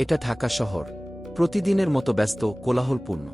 এটা ঢাকা শহর। প্রতিদিনের মতো ব্যস্ত, কোলাহলপূর্ণ।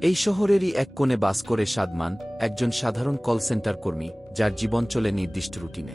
এই শহরেরই এক কোণে বাস করে সাদমান, একজন সাধারণ কল সেন্টার কর্মী, যার জীবন চলে নির্দিষ্ট রুটিনে।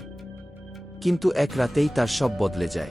কিন্তু এক রাতেই তার সব বদলে যায়।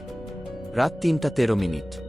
রাত তিনটা তেরো মিনিট।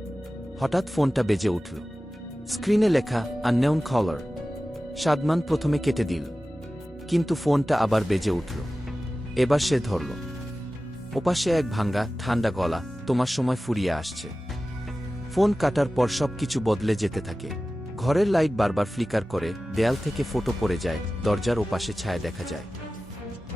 হঠাৎ ফোনটা বেজে উঠল। স্ক্রিনে লেখা আননেউন কলার সাদমান প্রথমে কেটে দিল। কিন্তু ফোনটা আবার বেজে উঠল। এবার সে ধরল। ওপাশে এক ভাঙ্গা, ঠান্ডা গলা তোমার সময় ফুরিয়ে আসছে। ফোন কাটার পর সব কিছু বদলে যেতে থাকে। ঘরের লাইট বারবার ফ্লিকার করে, দেয়াল থেকে ফোটো পড়ে যায়, দরজার ওপাশে ছায়া দেখা যায়।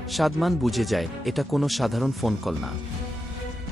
সাদমান বুঝে যায়, এটা কোনো সাধারণ ফোন কল না।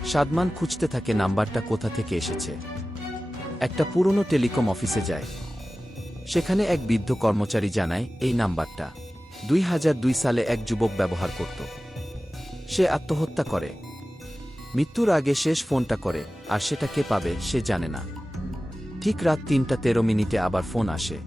সাদমান খুঁজতে থাকে নাম্বারটা কোথা থেকে এসেছে। একটা পুরনো টেলিকম অফিসে যায়। সেখানে এক বৃদ্ধ কর্মচারী জানায়, এই নাম্বারটা। দুই হাজার দুই সালে এক যুবক ব্যবহার করত। সে আত্মহত্যা করে। মৃত্যুর আগে শেষ ফোনটা করে, আর সেটা কে পাবে সে জানে না। ঠিক রাত তিনটা তেরো মিনিটে আবার ফোন আসে।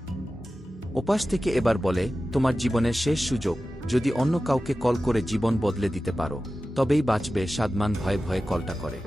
ওপাশ থেকে এবার বলে, তোমার জীবনের শেষ সুযোগ, যদি অন্য কাউকে কল করে জীবন বদলে দিতে পারো, তবেই বাঁচবে সাদমান ভয়ে ভয়ে কলটা করে।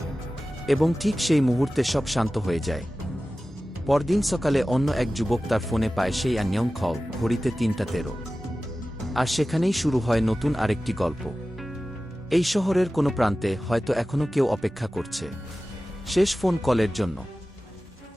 এবং ঠিক সেই মুহূর্তে সব শান্ত হয়ে যায়। পরদিন সকালে অন্য এক যুবক তার ফোনে পায় সেই আনিয়ম খল ঘড়িতে তিনটা তেরো। আর সেখানেই শুরু হয় নতুন আরেকটি গল্প। এই শহরের কোনো প্রান্তে হয়তো এখনও কেউ অপেক্ষা করছে। শেষ ফোন কলের জন্য।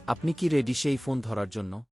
আপনি কি রেডি সেই ফোন ধরার জন্য?